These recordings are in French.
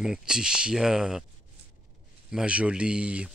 Mon petit chien, ma jolie.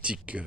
Petit cœur.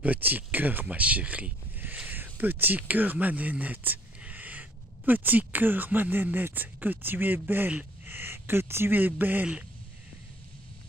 Petit cœur, ma chérie. Petit cœur, ma nénette. Petit cœur, ma nénette, que tu es belle, que tu es belle.